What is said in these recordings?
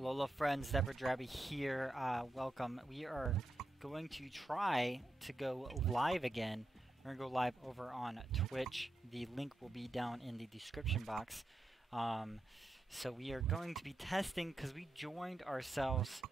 Alola friends, DapperDraby here. Uh, welcome. We are going to try to go live again. We're going to go live over on Twitch. The link will be down in the description box. Um, so we are going to be testing because we joined ourselves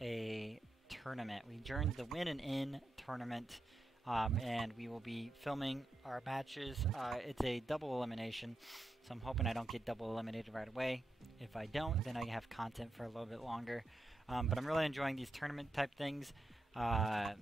a tournament. We joined the Win and In tournament. Um, and we will be filming our matches. Uh, it's a double elimination, so I'm hoping I don't get double eliminated right away. If I don't, then I have content for a little bit longer. Um, but I'm really enjoying these tournament type things. Uh,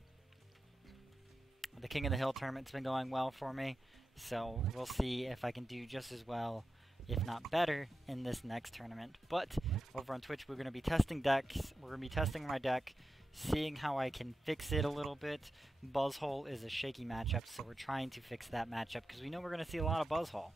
the King of the Hill tournament's been going well for me, so we'll see if I can do just as well, if not better, in this next tournament. But over on Twitch, we're going to be testing decks. We're going to be testing my deck seeing how I can fix it a little bit. Buzzwole is a shaky matchup, so we're trying to fix that matchup because we know we're going to see a lot of Buzzwole.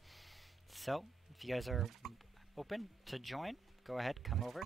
So, if you guys are open to join, go ahead, come over.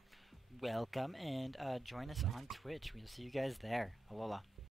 Welcome, and uh, join us on Twitch. We'll see you guys there. Alola.